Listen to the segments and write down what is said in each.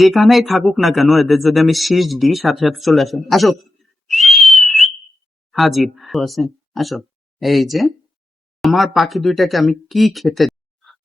যেখানেই থাকুক না কেন, এদের যদি আমি শীষ দিই, সাথে সাথে চলে আসে আসো। হাজির। আছে আসো। এই যে, আমার পাখি দুইটাকে আমি কি খেতে?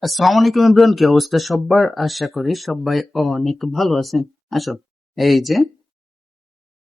আসসালামু আলাইকুম ইমরান, কি অবস্থা? সবার আশা করি সবাই অনেক ভালো আছেন। আসো। এই যে,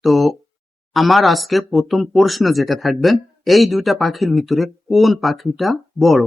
তো আমার আজকের প্রথম প্রশ্ন যেটা থাকবে, এই দুইটা পাখির ভিতরে কোন পাখিটা বড়?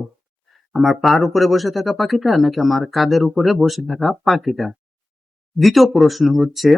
আমার পার উপরে বসে থাকা পাখিটা, নাকি আমার কাদের উপরে বসে থাকা পাখিটা? দ্বিতীয় প্রশ্ন হচ্ছে,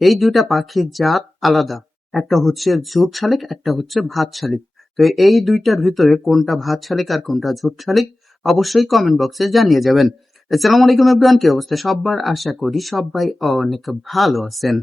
এই দুইটা পাখির জাত আলাদা। একটা হচ্ছে ঝোট শালিক, একটা হচ্ছে ভাত শালিক। তো এই দুইটার ভিতরে কোনটা ভাত শালিক আর কোনটা ঝোট শালিক অবশ্যই কমেন্ট বক্সে জানিয়ে যাবেন। আসসালামু আলাইকুম এভরিওয়ান কি অবস্থা? সবার আশা করি সবাই অনেক ভালো আছেন।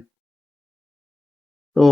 তো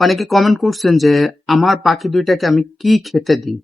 অনেকে কমেন্ট করছেন যে, আমার পাখি দুইটাকে আমি কি খেতে দিই?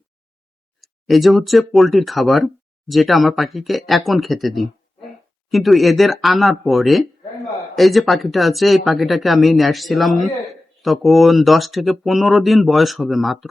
এই যে হচ্ছে পোলট্রির খাবার, যেটা আমার পাখিকে এখন খেতে দিই। কিন্তু এদের আনার পরে এই যে পাখিটা আছে, এই পাখিটাকে আমি নিয়ে আসছিলাম তখন দশ থেকে পনেরো দিন বয়স হবে মাত্র।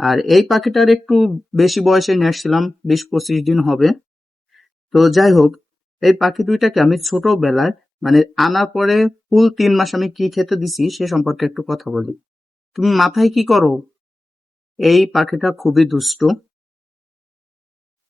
আর এই পাখিটার একটু বেশি বয়সে নিয়ে আসছিলাম, বিশ পঁচিশ দিন হবে। তো যাই হোক, এই পাখি দুইটাকে আমি ছোটবেলায় মানে আনার পরে ফুল তিন মাস আমি কি খেতে দিছি সে সম্পর্কে একটু কথা বলি। তুমি মাথায় কি করো? এই পাখিটা খুবই দুষ্ট।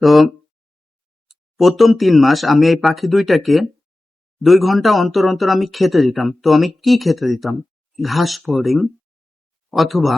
তো প্রথম তিন মাস আমি এই পাখি দুইটাকে দুই ঘণ্টা অন্তর অন্তর আমি খেতে দিতাম। তো আমি কি খেতে দিতাম? ঘাস ফড়িং অথবা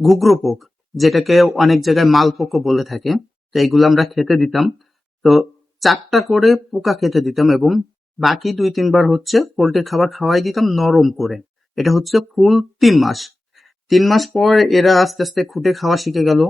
ঘুগরো পোক যেটাকে অনেক জায়গায় মালপোকও বলে থাকে। তো এইগুলো আমরা খেতে দিতাম। তো চারটা করে পোকা খেতে দিতাম এবং বাকি দুই তিনবার হচ্ছে পোল্ট্রির খাবার খাওয়াই দিতাম নরম করে। এটা হচ্ছে ফুল তিন মাস। তিন মাস পর এরা আস্তে আস্তে খুঁটে খাওয়া শিখে গেল।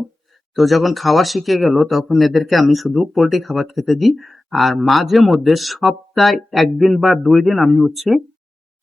তো যখন খাওয়া শিখে গেল, তখন এদেরকে আমি শুধু পোল্ট্রি খাবার খেতে দিই। আর মাঝে মধ্যে সপ্তাহে একদিন বা দুই দিন আমি হচ্ছে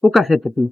পোকা খেতে দিই।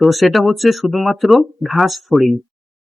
তো সেটা হচ্ছে শুধুমাত্র ঘাস ফড়িং।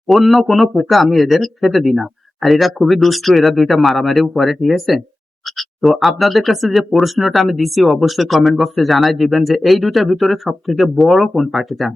অন্য কোনো পোকা আমি এদের খেতে দিই না। আর এরা খুবই দুষ্টু, এরা দুইটা মারামারিও করে, ঠিক আছে? তো আপনাদের কাছে যে প্রশ্নটা আমি দিছি, অবশ্যই কমেন্ট বক্সে জানাই দিবেন যে এই দুইটার ভিতরে সব থেকে বড় কোন পাখিটা?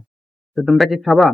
তো তোমরা কি খাবা?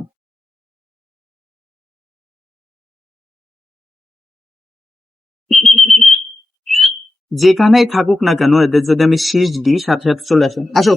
যেখানেই থাকুক না কেন, এদের যদি আমি শীষ দিই, সাথে সাথে চলে আসে আসো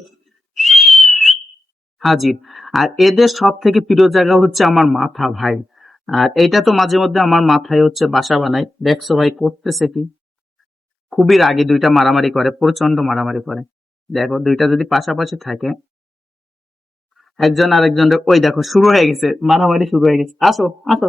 হাজির। আর এদের সব থেকে প্রিয় জায়গা হচ্ছে আমার মাথা, ভাই। আর এটা তো মাঝে মধ্যে আমার মাথায় হচ্ছে বাসা বানায়। দেখছ ভাই, করতেছে কি? খুবই রাগে, দুইটা মারামারি করে প্রচণ্ড মারামারি করে। দেখো, দুইটা যদি পাশাপাশি থাকে, একজন আরেকজন ওই দেখো, শুরু হয়ে গেছে, মারামারি শুরু হয়ে গেছে। আসো আসো।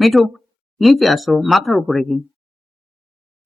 মিঠু, নিচে আসো, মাথার উপরে কি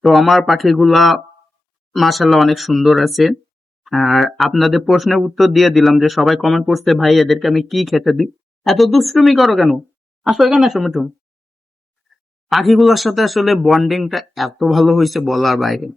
তো আমার পাখিগুলা মাশাল্লাহ অনেক সুন্দর আছে। আর আপনাদের প্রশ্নের উত্তর দিয়ে দিলাম যে সবাই কমেন্ট করতে ভাই, এদেরকে আমি কি খেতে দিই? এত দুষ্টুমি করো কেন? আসো এখানে আসো মিঠু পাখিগুলোর সাথে আসলে বন্ডিংটা এত ভালো হয়েছে বলার বাইরে।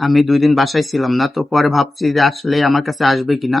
আমি দুই দিন বাসায় ছিলাম না, তো পরে ভাবছি যে আসলে আমার কাছে আসবে কিনা।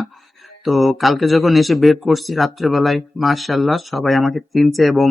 তো কালকে যখন এসে বের করছি রাত্রেবেলায় মার্শাল্লাহ সবাই আমাকে চিনছে এবং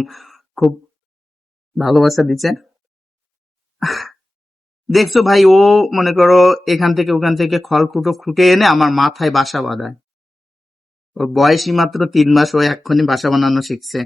খুব ভালোবাসা দিচ্ছে। দেখছ ভাই, ও মনে করো এখান থেকে ওখান থেকে খড়কুটো খুঁটে এনে আমার মাথায় বাসা বাঁধায়। ওর বয়সই মাত্র তিন মাস, ও এক্ষুনি বাসা বানানো শিখছে।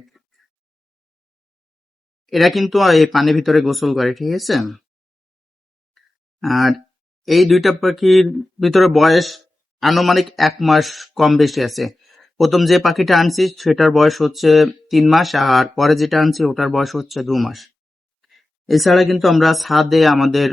এরা কিন্তু এই পানির ভিতরে গোসল করে, ঠিক আছে? আর এই দুইটা পাখির ভিতরে বয়স আনুমানিক এক মাস কম বেশি আছে। প্রথম যে পাখিটা আনছি, সেটার বয়স হচ্ছে তিন মাস, আর পরে যেটা আনছি, ওটার বয়স হচ্ছে দু মাস। এছাড়া কিন্তু আমরা ছাদে আমাদের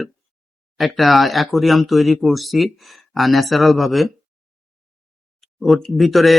একটা অ্যাকোরিয়াম তৈরি করছি ন্যাচারাল ভাবে। ওর ভিতরে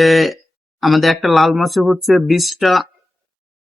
আমাদের একটা লাল মাছে হচ্ছে বিশটা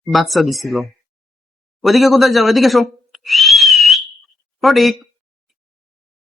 বাচ্চা দিছিল। ওদিকে কোথায় যাও? এদিকে এসো। সঠিক।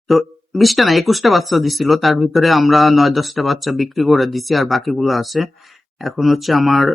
তো বিশটা না, একুশটা বাচ্চা দিছিল, তার ভিতরে আমরা নয় দশটা বাচ্চা বিক্রি করে দিছি, আর বাকিগুলো আছে। এখন হচ্ছে আমার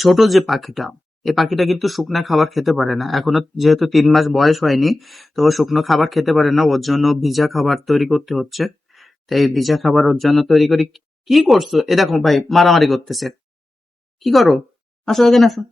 ছোট যে পাখিটা এই পাখিটা কিন্তু শুকনা খাবার খেতে পারে না। এখনও যেহেতু তিন মাস বয়স হয়নি, তো শুকনো খাবার খেতে পারে না। ওর জন্য ভিজা খাবার তৈরি করতে হচ্ছে। তো এই ভিজা খাবার ওর জন্য তৈরি করি। কি করছ? এ দেখো ভাই, মারামারি করতেছে। কি করো? আসো এখানে, আসো।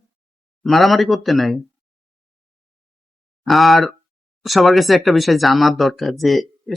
মারামারি করতে নাই। আর সবার কাছে একটা বিষয় জানার দরকার যে,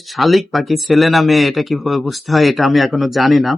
শালিক পাখি ছেলে না মেয়ে, এটা কীভাবে বুঝতে হয়, এটা আমি এখনও জানি না।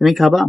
তুমি খাবা?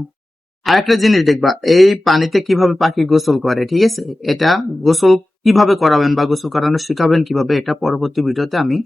আর একটা জিনিস দেখবা, এই পানিতে কীভাবে পাখি গোসল করে, ঠিক আছে? এটা গোসল কীভাবে করাবেন বা গোসল করানো শিখাবেন কীভাবে, এটা পরবর্তী ভিডিওতে আমি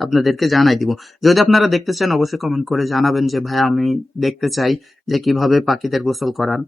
আপনাদেরকে জানাই দিব। যদি আপনারা দেখতে চান, অবশ্যই কমেন্ট করে জানাবেন যে, ভাই, আমি দেখতে চাই যে, কীভাবে পাখিদের গোসল করান।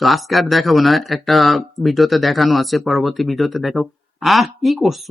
তো আজকে আর দেখাবো না, একটা ভিডিওতে দেখানো আছে, পরবর্তী ভিডিওতে দেখাবো। আহ, কি করছ?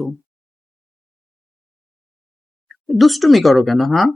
দুষ্টুমি করো কেন হ্যাঁ?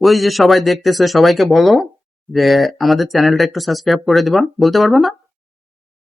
ওই যে সবাই দেখতেছে, সবাইকে বলো। যে আমাদের চ্যানেলটা একটু সাবস্ক্রাইব করে দিবা। বলতে পারবে না?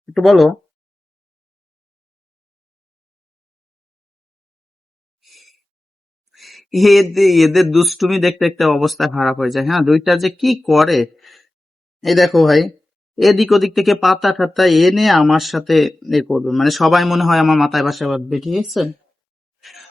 একটু বলো। এদের দুষ্টুমি দেখতে দেখতে অবস্থা খারাপ হয়ে যায় হ্যাঁ? দুইটা যে কি করে? এই দেখো ভাই, এদিক ওদিক থেকে পাতা টাতা এনে আমার সাথে এ করবে। মানে সবাই মনে হয় আমার মাথায় বাসা বাঁধবে, ঠিক আছে?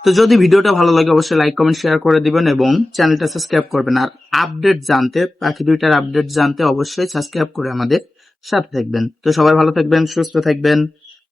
তো যদি ভিডিওটা ভালো লাগে, অবশ্যই লাইক কমেন্ট শেয়ার করে দিবেন এবং চ্যানেলটা সাবস্ক্রাইব করবেন। আর আপডেট জানতে, পাখি দুইটার আপডেট জানতে অবশ্যই সাবস্ক্রাইব করে আমাদের সাথে থাকবেন। তো সবাই ভালো থাকবেন, সুস্থ থাকবেন।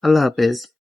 আল্লাহ হাফেজ।